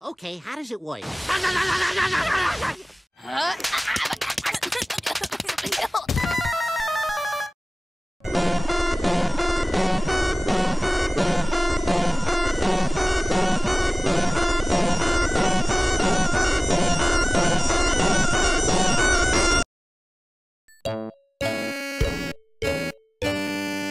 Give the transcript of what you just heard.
Okay, how does it work?